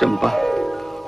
चंपा,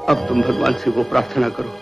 अब तुम भगवान से वो प्रार्थना करो,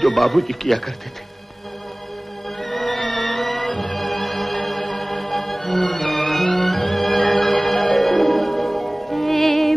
जो बाबूजी किया करते थे।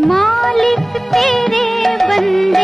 मालिक, तेरे बंदे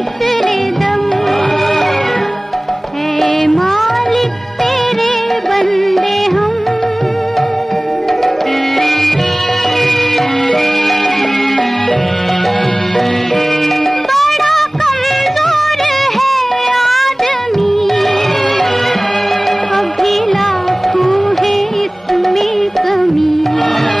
me.